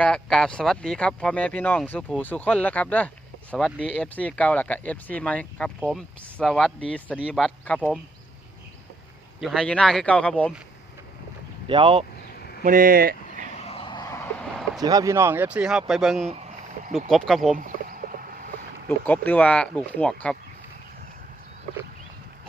กะกราบสวัสดีครับพ่อแม่พี่น้องสุผูสุคนแล้วครับเด้อสวัสดี FC เก่าแล้วก็ FC ใหม่ครับผม สวัสดีสดีบัตครับผม อยู่ไฮอยู่หน้าคือเก่าครับผม เดี๋ยวมื้อนี้สิพาพี่น้อง FC เข้าไปเบิงลูกกบครับผม ลูกกบหรือว่าลูกหวกครับ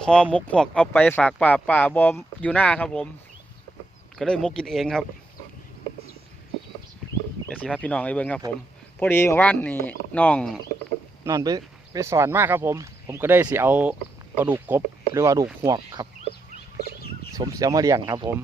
คอมกหวกเอาไปฝากป่าป่าบอมอยู่หน้าครับผม ก็เลยมกกินเองครับเดี๋ยวสิพาพี่น้องไปเบิ่งครับ ผม พอดีเมื่อวานนี่น้องนอนไปไปสอนมากครับผม ผมก็ได้สิเอาเอาดูกกบหรือว่าดูกหวกครับ สมเสียวมาเลี้ยงครับ ผม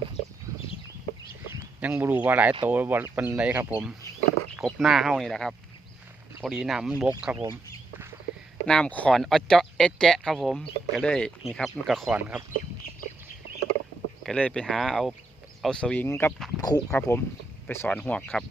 ยังบรูว่าหลายโตบ่ปันไหนครับ ผม กบหน้าเฮานี่แหละครับ พอดีน้ำมันบกครับผม น้ำขอนอเจาะเอแจะ ครับผม ก็เลยนี่ครับมันก็ขอนครับ ก็เลยไปหาเอาเอาสวิงกับขุครับผม ไปสอนหวกครับ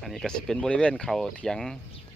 อันนี้ก็สิเป็นบริเวณเขาเถียง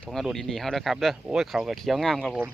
ทงนาดูดีนีเขานะครับเด้อโอ้ยเขาก็เขียวงามครับผม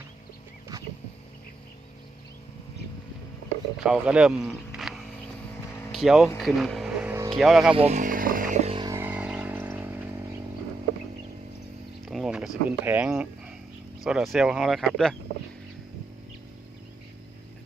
เขาก็เริ่มเขี้ยวขึ้นเขี้ยวแล้วครับผมตรงโน้นก็สิเป็นแผง โซลาเซลล์เขาแล้วครับเด้อ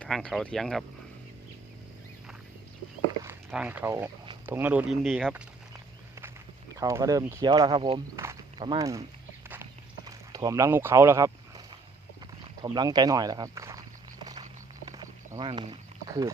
ทางเขาเถียงครับ ทางเขาทงนาดูอินดีครับ เขาก็เริ่มเขียวแล้วครับ ผม ประมาณถ่วมลังนุกเขาแล้วครับถ่วมลังไกลหน่อยแล้วครับ ประมาณคืบ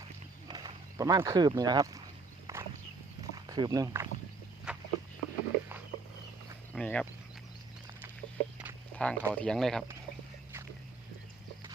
ประมาณคืบนี่นะครับ คืบหนึ่งนี่ครับางเขาเถียงเลยครับ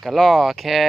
กระล่อแค่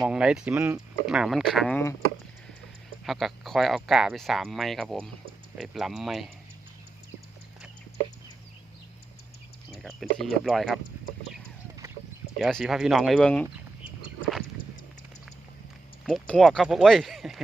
มองไหนที่มันหมามันขังเขาก็คอยเอากาไปสามไม้ครับผม ไปหลำไม้นี่ครับเป็นที่เรียบร้อยครับ เดี๋ยวสีพาพี่น้องไปเบิ้งมุกหวกครับผมโอ้ย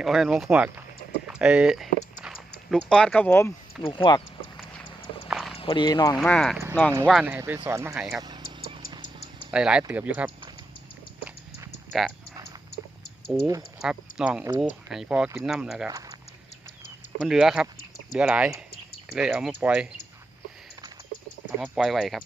โอ้ยมุกหวกไอ้ลูกออดครับผม ลูกหวก พอดีน้องมาน้องว่านให้ไปสอนมาให้ครับ หลายๆเติบอยู่ครับ กะอูครับน้องอูให้พอกินน้ำแล้วก็มันเหลือครับ เหลือหลายก็เลยเอามาปล่อย เอามาปล่อยไว้ครับ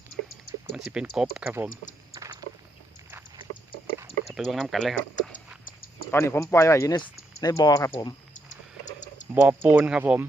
มันสิเป็นกบครับผมไปเบิ่งน้ำกันเลยครับ ตอนนี้ผมปล่อยไว้อยู่ในในบ่อครับผม บ่อปูนครับผม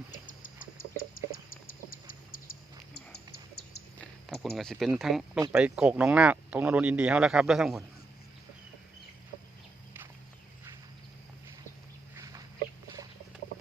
ทั้งผลก็สิเป็นทั้งลงไปโขกน้องหน้าทงนรนอินดีเขาแล้วครับด้วยทั้งผล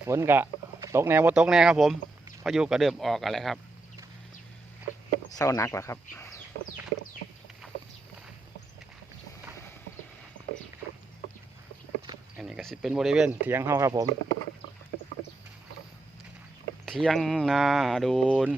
ฝนกะตกแนวว่าตกแนวครับผมพายุก็เริ่มออกอะไรครับเศร้าหนักหรอครับอันนี้ก็สิเป็นบริเวณเทียงเฮาครับผม เทียงนาดูน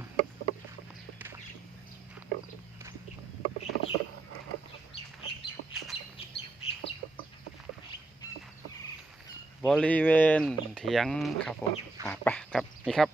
ริเวณเทียงครับผมอะไปครับนี่ครับ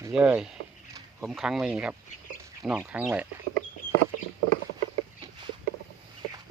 นี่เลยผมค้างไว้นี่ครับน้องค้างไว้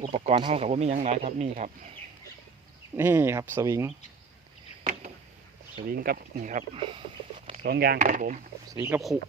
อุปกรณ์เท่ากับว่ามียังไรครับนี่ครับ นี่ครับสวิง สวิงกับนี่ครับสองยางครับผม สวิงกับคู่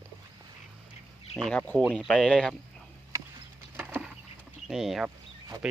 นี่ครับคู่นี่ไปเลยครับ นี่ครับเอาไป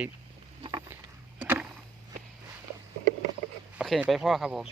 โอเคไปพ่อครับผม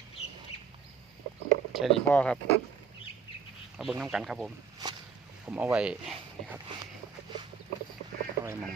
แค่นี้พ่อครับเอาเบิ้งน้ำกันครับผม ผมเอาไว้นี่ครับเอาไว้มอง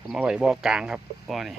ผมเอาไว้บ่อกลางครับบ่อนี่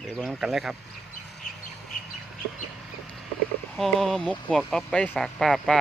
เดี๋ยวเบิ้งน้ำกันเลยครับห่อหมกพวกเอาไปฝากป้าป้า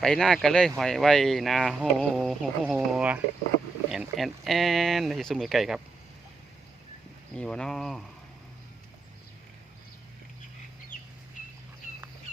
ไปหน้ากันเลยหอยไว้นาโฮโฮโฮโฮแอนแอนแอนที่ซุ้มไก่ครับ มีวะนาะ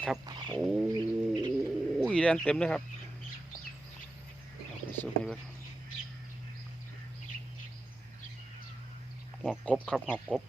ครับโอ้ยแดนเต็มเลยครับเอาไปซุปนี่เว้ยหัวกบครับหัวกบ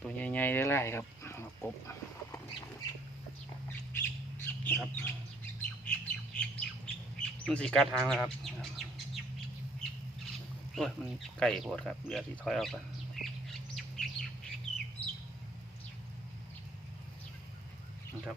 ตัวใหญ่ๆไล่ครับมากบครับ มันสีกัดทางแล้วครับโอ้ยมันไก่โหดครับเดี๋ยวที่ถอยออกกันนะครับ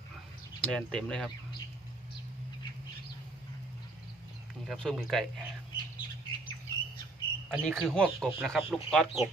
แดนเต็มเลยครับนี่ครับส้มคือไก่ อันนี้คือหัวกบนะครับ ลูกออดกบ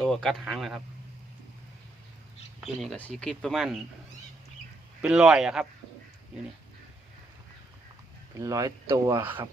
ตัวกัดหางนะครับอยู่นี่ก็สีคลิปประมาณเป็นรอยอะครับอยู่นี่ เป็นร้อยตัวครับ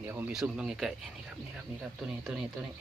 เดี๋ยวผมไปซุ่มตรงนี้ไก่นี่ครับนี่ครับนี่ครับตัวนี้ตัวนี้ตัวนี้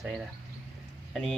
ใส่ละอันนี้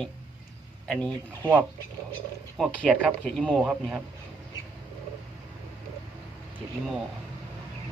อันนี้หัวหัวเขียดครับเขียดอีโมครับนี่ครับ เขียดอีโม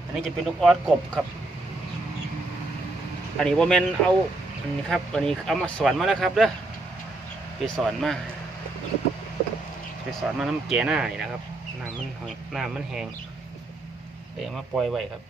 อันนี้จะเป็นลูกออดกบครับ อันนี้โมเมนเอาอันนี้ครับอันนี้เอามาสอนมาแล้วครับเด้อไปสอนมาไปสอนมาน้ำแก่หน้านี่นะครับน้ำมันหอยน้ำมันแห้ง เดี๋ยวมาปล่อยไว้ครับ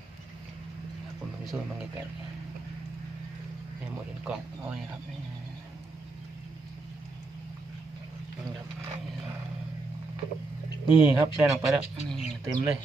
ผมไปสู้มันไกลๆให้หมดเห็นกล่องเอาไว้ครับนี่ครับนี่ครับแซนออกไปแล้วนี่เต็มเลย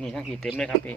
นี่ทั้งขีดเต็มเลยครับพี่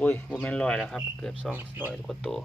อุ้ยบแมนลอยแล้วครับ เกือบสองลอยกว่าตัว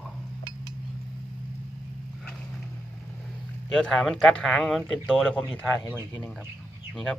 เดี๋ยวถามมันกัดหางมันเป็นโตแล้วผมหิทายให้เบิ่งอีกทีหนึงครับ นี่ครับ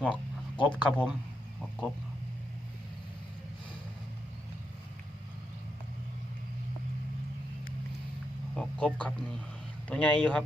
หมอกกบครับผมหมอกกบหมอกกบครับนี่ตัวใหญ่อยู่ครับ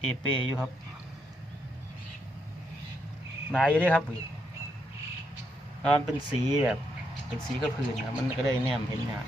เอเปอยู่ครับหนาอยู่ด้วยครับมันเป็นสีแบบเป็นสีกระพื้นครับมันก็ได้แนมเห็นเนี่ย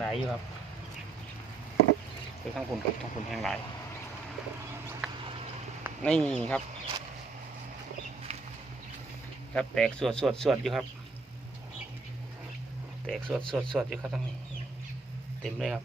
หลายอยู่ครับไปข้างผลกับข้างผลแห้งหลายนี่ครับ ครับแตกสวดสวดสวดอยู่ครับ แตกสวดสวดสวดอยู่ครับทั้งนี้ เต็มเลยครับ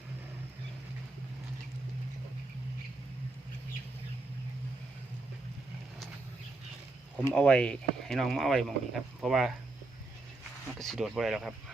ผมเอาไว้ให้น้องมาเอาไว้มองนี้ครับ เพราะว่ามันก็สิโดดบ่ได้แล้วครับ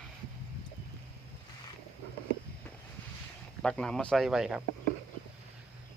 ตักน้ำมาใส่ไว้ครับ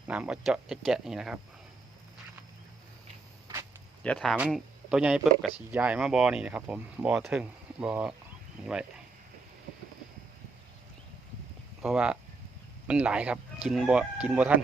น้ำเอาเจาะแจะนี่นะครับ เดี๋ยวถามมันตัวใหญ่ปุ๊บกับสียายมาบอนี่นะครับ ผมบอทึ่งบอนี่ไว้เพราะว่ามันหลายครับ กินบ่กินบ่ท่าน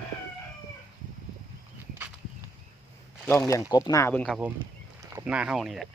ลองเลี้ยงกบหน้าเบิ่งครับผม กบหน้าเฮ้านี่แหละ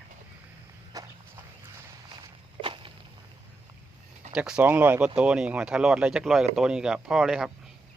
จักสองร้อยก็โตนี่หอยทารอดได้จักร้อยก็โตนี่ก็พ่อเลยครับ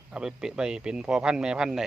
เอาไปเปไปเป็นพ่อพันธุ์แม่พันธุ์ได้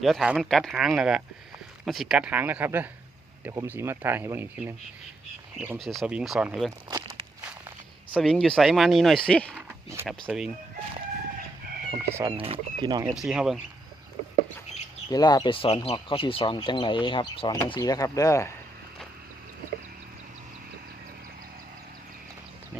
เดี๋ยวถามมันกัดหางนะกะมันสิกัดหางนะครับเด้อเดี๋ยวผมสีมาถ่ายให้เบิ่งอีกทีนึงเดี๋ยวผมเสียสวิงสอนให้เบิ่งสวิงอยู่ใสมานี่หน่อยสินี่ครับสวิงผมจะสอนให้พี่น้องเอฟซีเขาเบิ่งเวลาไปสอนหอกเขาสิสอนจังไหนครับ สอนจังสีแล้วครับเด้อ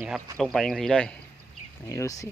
นี่ครับ ลงไปจังสีเลย นี่ดูสิ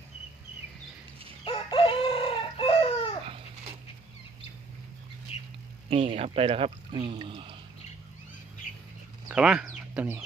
นี่ครับไปแล้วครับ นี่เข้ามาตัวนี้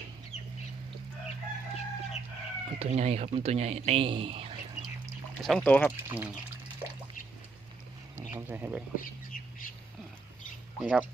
มันตัวใหญ่ครับ มันตัวใหญ่ นี่สองตัวครับนี่นี่ผมจให้เบิ่งนี่ครับ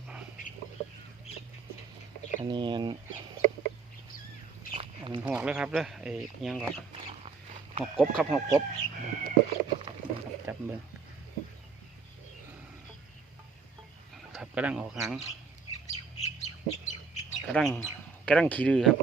อันนี้ อันหอกเลยครับเด้อไอ้ยังก่อนหอกกบครับหอกกบจับเบิ่งครับกระดังออกหางกระดังกระดังขี้ดื้อครับ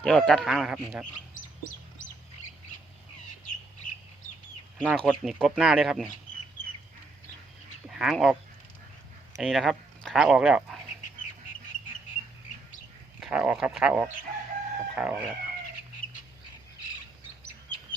เดี๋ยวกัดหางนะครับนี่ครับหน้าคดนี่กบหน้าเลยครับนี่หางออกอันนี้นะครับ ขาออกแล้ว ขาออกครับขาออกครับขาออกแล้ว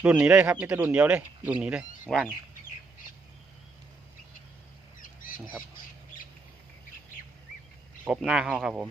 รุ่นนี้เลยครับมิตรรุ่นเดียวเลยรุ่นนี้เลยว่านนี่ครับกบหน้าเขาครับผม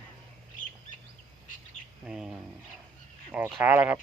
นี่ออกขาแล้วครับ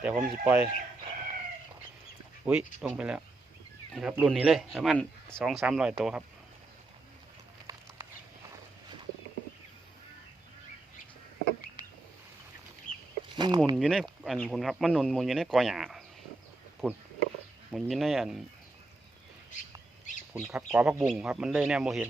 เดี๋ยวผมสิปล่อย อุ้ยลงไปแล้วนะครับรุ่นนี้เลยประมาณสองสามร้อยตัวครับ มันหมุนอยู่ในอันพุ่นครับ มันหนุนหมุนอยู่ในกอหญ้าพุ่นหมุนอยู่ในอันพุ่นครับกอพักบุ้งครับ มันเลยเนี่ยโมเห็น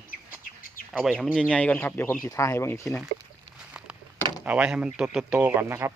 เอาไว้ให้มันใหญ่ๆก่อนครับ เดี๋ยวผมสิท่าให้เบางอีกทีนึงเอาไว้ให้มันตัวโตๆก่อนนะครับ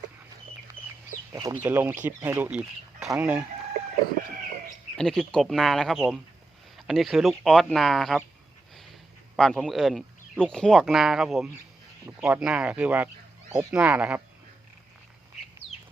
เดี๋ยวผมจะลงคลิปให้ดูอีกครั้งหนึ่ง อันนี้คือกบนานะครับ ผม อันนี้คือลูกออสนาครับบ้านผมเอิญลูกหวกนาครับผม ลูกออสนาก็คือว่ากบหน้าแหละครับ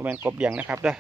ผมนกบเลี้ยงนะครับเด้อ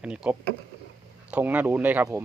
อันนี้กบทงหน้าดูนเลยครับ ผม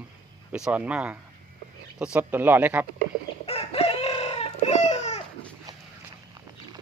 ไปสอนมาสดๆร้อนๆเลยครับ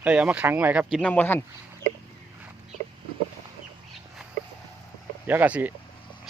เอ้ยเอามาขังไว้ครับ กินน้ำบ่ท่านเดี๋ยวกะสิ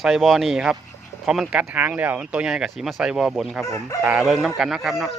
ใส่บอนี่ครับเพราะมันกัดหางแล้วมันตัวใหญ่กะสิมาใส่บอบนครับ ผมถาเบิ้งน้ำกันนะครับเนาะ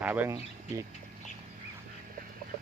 ถาเบิ้งอีก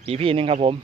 อีพี่หนึงครับผม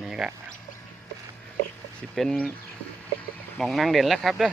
อันนี้ก็สิเป็นหมองนั่งเด่นแล้วครับเด้อ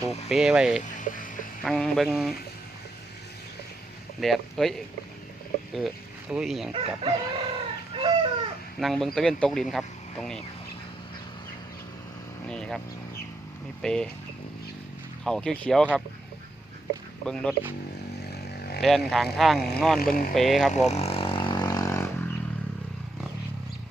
ปลูกเปไว้นั่งเบิงแดดเอ้ยเอออุ้ยอย่างกลับนั่งเบิงตะเวนตกดินครับ ตรงนี้ นี่ครับมีเปเขาเขียวๆครับ เบิงรถแล่นขางทางนอนเบิงเปครับผม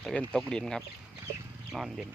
ตะ เวนตกดินครับ นอนเด่น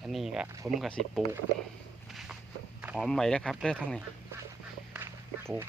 อันนี้ก็ผมก็สิปลูก หอมใหม่นะครับเด้อทั้งนี้ปลูก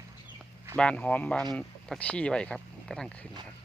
บานหอมบานผักชีไว้ครับก็ตั้งขึ้นครับ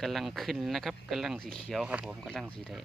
กำลังขึ้นนะครับกำลังสีเขียวครับผมกำลังสีแดง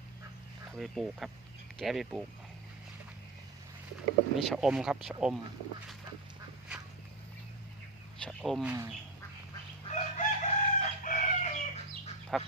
เอาไปปลูกครับ แกะไปปลูก นี่ชะอมครับชะอม ชะอมพัก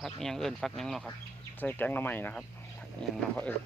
พักยังเอิญพักยังเนาะครับ ใส่แกงหน่อไม้นะครับพักยังเนาะเขาเอิญ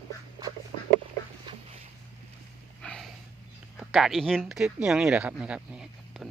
ผักกาดอีหินคือยังนี่แหละครับนี่ครับนี่ต้น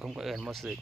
ผมก็เอิญมอสึก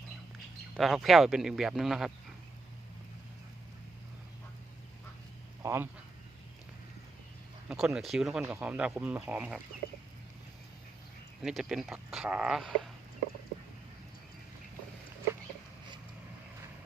แต่ผักแพรวเป็นอีกแบบหนึงนะครับหอมน้ำข้นกับคิ้วน้ำข้นกับหอมดาวผมหอมครับ อันนี้จะเป็นผักขา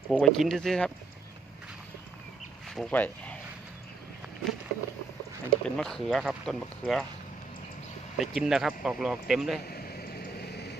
ปลูกไว้กินซื้อครับปลูกไว้อันนี้เป็นมะเขือครับ ต้นมะเขือไปกินนะครับ ออกดอกเต็มเลย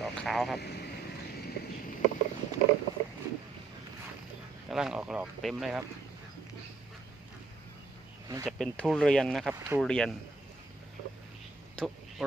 ดอกขาวครับกำลังออกดอกเต็มเลยครับนี่จะเป็นทุเรียนนะครับ ทุเรียน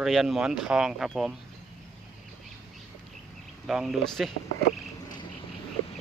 เรียนหมอนทองครับผม ลองดูสิ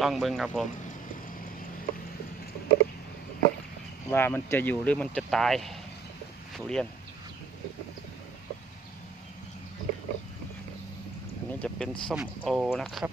ลองเบิ่งครับผม ว่ามันจะอยู่หรือมันจะตายทุเรียน อันนี้จะเป็นส้มโอนะครับ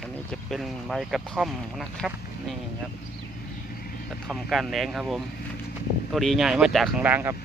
อันนี้จะเป็นใบกระท่อมนะครับ นี่ครับ กระท่อมก้นแดงครับผม ตัวดีใหญ่มาจากข้างล่างครับ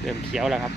เริ่มเขียวแล้วครับ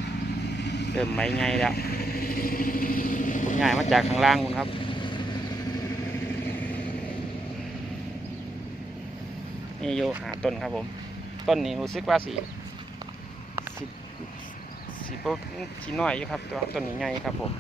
เริ่มใบใหญ่แล้วใหญ่มาจากข้างล่างคุณครับนี่โยหาต้นครับผม ต้นนี้รู้สึกว่าสีสีสีโปสีน้อยอยู่ครับตัวต้นนี้ใหญ่ครับผม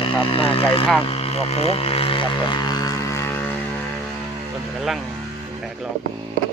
นะครับหน้าไก่ทาง ดอกหูครับผมต้นกำลังแตกหลอก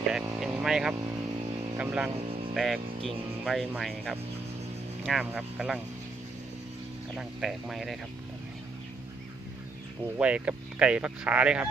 แตกเอ็นไม้ครับกำลังแตกกิ่งใบใหม่ครับงามครับกำลังกำลังแตกไม้เลยครับปลูกไว้กับไก่พักขาเลยครับ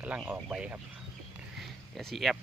กำลังออกใบครับเดี๋ยวสีแอป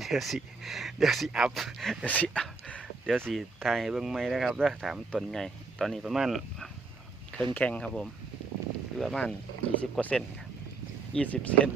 เดี๋ยวสิ เดี๋ยวสิอัพเดี๋ยวสิอัพเดี๋ยวสิถ่ายให้เบิ่งใหม่นะครับเด้อถามต้นไงตอนนี้ประมาณเครื่องแข้งครับผมประมาณยี่สิบกว่าเซนยี่สิบเซน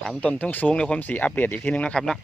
ถามต้นทุ่งสูงเดี๋ยวผมสีอัปเดตอีกทีนึงนะครับนะ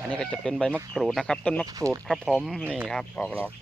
อันนี้ก็จะเป็นใบมะกรูดนะครับ ต้นมะกรูดครับผมนี่ครับ ออกดอก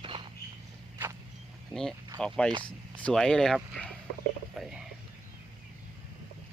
อันนี้ออกใบสวยเลยครับไป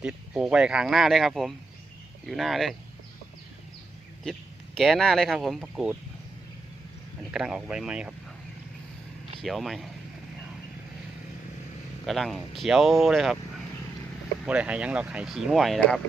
ติดปลูกไว้ข้างหน้าเลยครับ ผม อยู่หน้าเลย ติดแกหน้าเลยครับ ผมมะกรูด อันนี้กำลังออกใบไม้ครับ เขียวไหมกำลังเขียวเลยครับบ่ได้ห้หยังเราไข่ขี้ง่วยนะครับ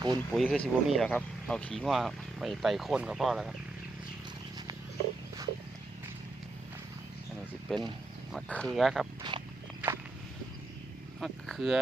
ปูนปุ๋ยคือซิบมีแล้วครับ เอาขี้ง่วไปไต่โค่นก็พอแล้วครับ อันนี้เป็นมะเขือครับ มะเขือ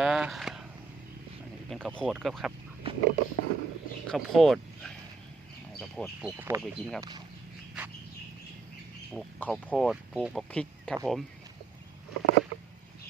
อันนี้เป็นข้าวโพดครับครับข้าวโพดข้าวโพดปลูกข้าวโพดไปกินครับปลูกข้าวโพดปลูกบักพริกครับผม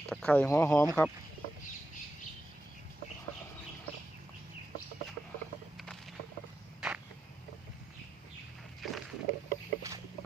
ตะไคร้หัวหอมครับ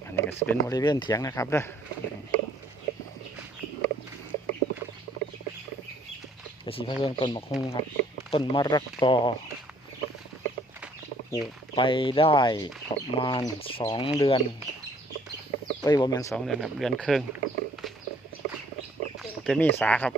อันนี้ก็จะเป็นบริเวณเถียงนะครับเด้อ จะสีพะเรื่องต้นมะฮุงครับ ต้นมะระกอปลูกไปได้ประมาณสองเดือนเอ้ประมาณสองเดือนครับ เดือนครึ่งจะมีสาครับ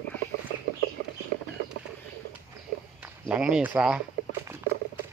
หลังมีสา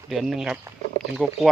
เดือนหนึ่งครับเป็นกลัว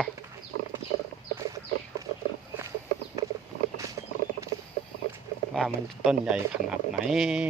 ว่ามันต้นใหญ่ขนาดไหน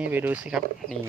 ไปดูสิครับ นี่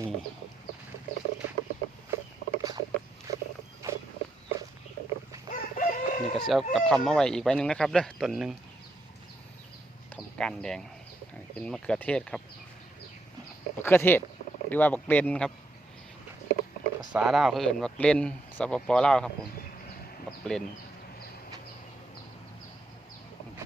ก็จะเอากับคำมาไว้อีกใบหนึ่งนะครับเด้อต้นหนึ่งทำการแดงเป็นมะเขือเทศครับมะเขือเทศหรือว่าบักเลนครับ ภาษาลาวเขาเอ่นบักเลนสปปลาวครับผมบักเลน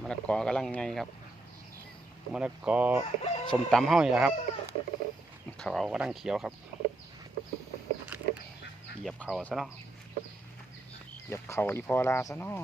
มะละกอกำลังไงครับมะละกอสมตำเฮ้านี่แหละครับเขาเอากำลังเขียวครับเหยียบเขาซะเนาะ ยียบเข่าอีพอลาซะเนาะ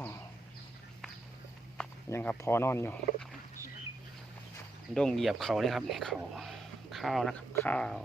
ยังครับพอนอนอยู่ด้งเหยียบเข่านี่ครับเข่าข้าวนะครับข้าว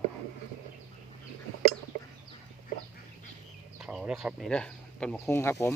เข่าแล้วครับนี่เด้อต้นมะคุ้งครับ ผม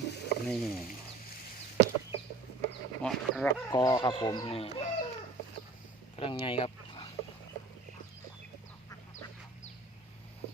นี่มะระกอครับผมนี่กำลังไงครับ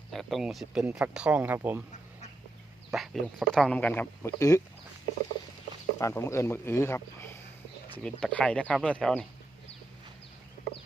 แต่ตรงสิเป็นฟักทองครับผม ไปไปฟักทองน้ำกันครับหมึกอื้อบ้านผมเอิญหมึกอื้อครับสิเป็นตะไคร้นะครับเรือแถวนี่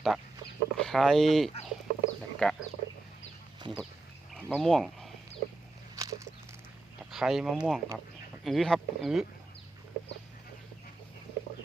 ตะไคร้แล้วก็นี่บักมะม่วงตะไคร้มะม่วงครับอื้อครับหมึกอื้อ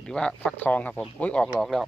หรือว่าฟักทองครับผมอุ้ยออกหลอกแล้ว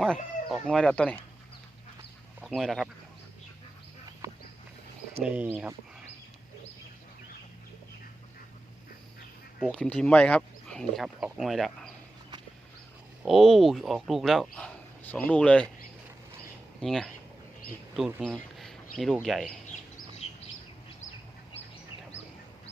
ว้ายออกหน่วยแล้วตัวนี้ออกหน่วยแล้วครับ นี่ครับ ลูกทิมทิมๆไว้ครับนี่ครับออกหน่วยแล้วโอ้ออกลูกแล้วสองลูกเลยนี่ไงอีกลูกหนึ่งนี่ลูกใหญ่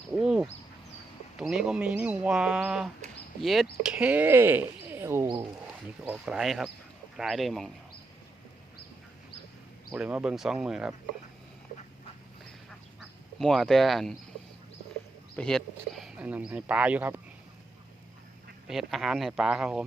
โอ้ตรงนี้ก็มีนี่ว่าเย็ดเคโอ้นี่ก็ออกหลายครับออกหลายเลยมองโอ้เลยมาเบิ่งสองมือครับมั่วแต่อันไปเฮ็ด อันนั้นให้ปลาอยู่ครับเฮ็ดอาหารให้ปลาครับผม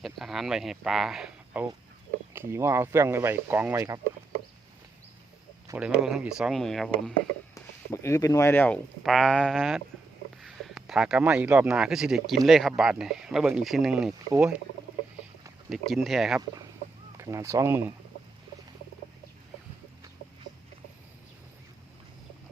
เฮ็ดอาหารไว้ให้ปลา เอาขี่ง้อเอาเฟื่องไว้ไว้กองไว้ครับโอ้เลยมาเบิ่งทั้งกี่สองมือครับผมบักอื้อเป็นหน่วยแล้วปลาถากลับมาอีกรอบหน้าคือสิได้กินเลยครับบาทเนี่ยมาเบิ่งอีกทีหนึงนี่โอ้ยได้กินแท้ครับ ขนาดสองมือ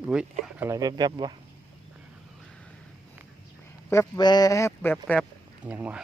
อุ้ยอะไรแวบๆวะ วบแวบแบบแบบยังวะ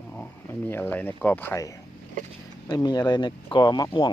อ๋อไม่มีอะไรในกอไผ่ไม่มีอะไรในกอมะม่วง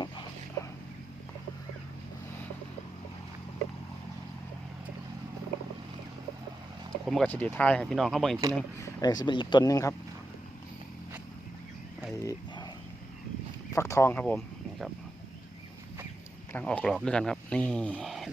ผมกับชิดีทายให้พี่น้องเขาบอกอีกทีนึงเออจะเป็นอีกต้นนึงครับไอ้ฟักทองครับผมนี่ครับกำลังออกดอกด้วยกันครับ นี่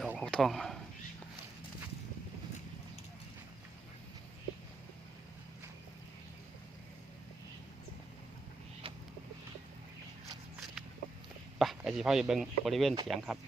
ดอกฟักทอง ไปไอ้สิพ่ออยู่เบิงบริเวณเถียงครับ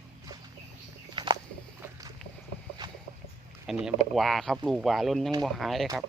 อันนี้บอกว่าครับลูกว่าล้นยังบ่หายครับ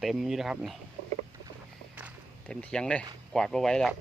เต็มอยู่นะครับนี่ เต็มเทียงเลยกวาดไปไว้แล้ว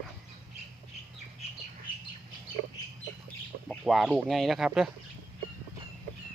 บอกว่าลูกไงนะครับเด้อ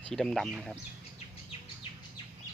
สีดำๆนะครับ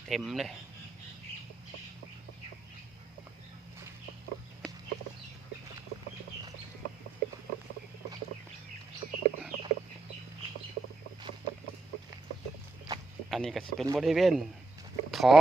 เต็มเลย อันนี้ก็จะเป็นบริเวณขอ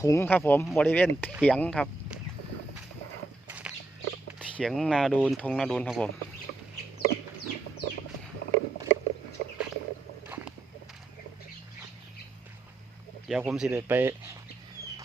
ถุงครับผมบริเวณเถียงครับ เถียงนาดูนทงนาดูนครับผมเดี๋ยวผมสิเดไป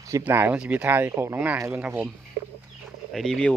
คลิปหนาของชีวิตไทยโคกน้องหน้าให้เบิ่งครับผมไปรีวิว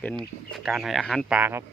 เป็นการให้อาหารปลาครับ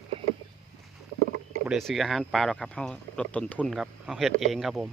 บริซื้ออาหารปลาหรอกครับเขาลดต้นทุนครับเขาเฮ็ดเองครับผม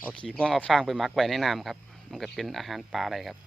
เอาขี้พวกเอาฟางไปมักไว้ในน้ำครับ มันก็เป็นอาหารปลาอะไรครับ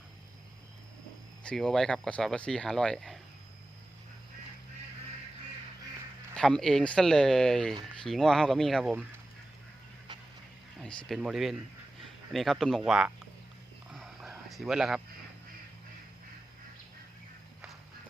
ซื้อเอาไว้ครับกระสอบละสี่ห้าร้อยทำเองซะเลย ขี่ง้อเขาก็มีครับผมอันนี้เป็นบริเวณอันนี้ครับต้นหมกหว่าสีเวิร์ดแล้วครับ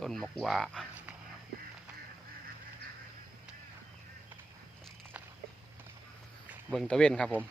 ต้นหมกหว่า เบิ่งตะเวนครับผม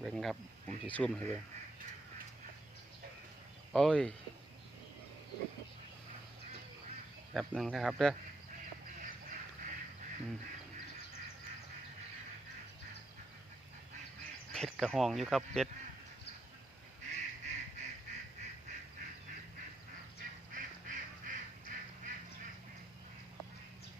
เบิ่งครับ ผมสิซูมให้เบิ่งโอ้ยแบบหนึ่งนะครับเด้อเพชรกระห้องอยู่ครับเพชร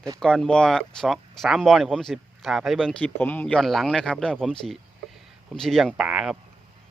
แต่ก่อนบอสองสามบอเนี่ยผมสิถ่าไปเบิงคลิปผมย้อนหลังนะครับเด้อผมสิผมสิเลี้ยงป่าครับ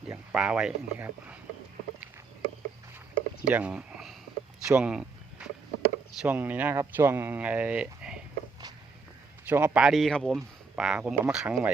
เลี้ยงป่าไว้นี่ครับเลี้ยงช่วงช่วงนี้นะครับ ช่วงไอช่วงเอาปลาดีครับผมปลาผมเอามาขังไว้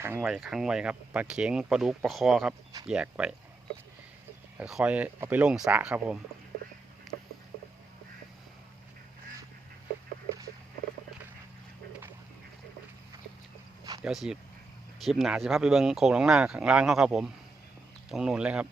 ขังไว้ขังไว้ครับปลาเข็งปลาดุกปลาคอครับ แยกไว้ค่อยเอาไปลงสะครับผม เดี๋ยวสิคลิปหนาสิพาไปเบิ้งโคงหน้องหน้าข้างล่างเขาครับผม ตรงนู้นเลยครับ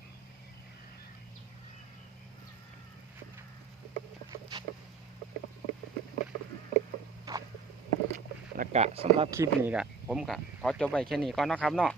แล้วก็สำหรับคลิปนี้ก็ผมก็ขอจบไปแค่นี้ก่อนนะครับเนาะ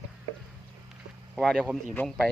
เพราะว่าเดี๋ยวผมสิลงไป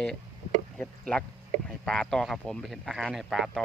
เฮ็ดลักให้ปลาต่อครับผมไปเฮ็ดอาหารให้ปลาต่อ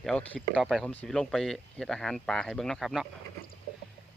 เดี๋ยวคลิปต่อไปผมสิลงไปเฮ็ดอาหารปลาให้เบิ่งเนาะครับเนาะ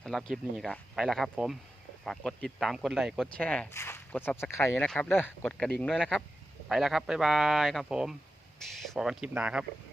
สำหรับคลิปนี้ก็ไปแล้วครับผม ฝากกดติดตามกดไลค์กดแชร์กดซับสไครต์นะครับเด้อกดกระดิ่งด้วยนะครับ ไปแล้วครับบ๊ายบายครับผมพบกันคลิปหน้าครับ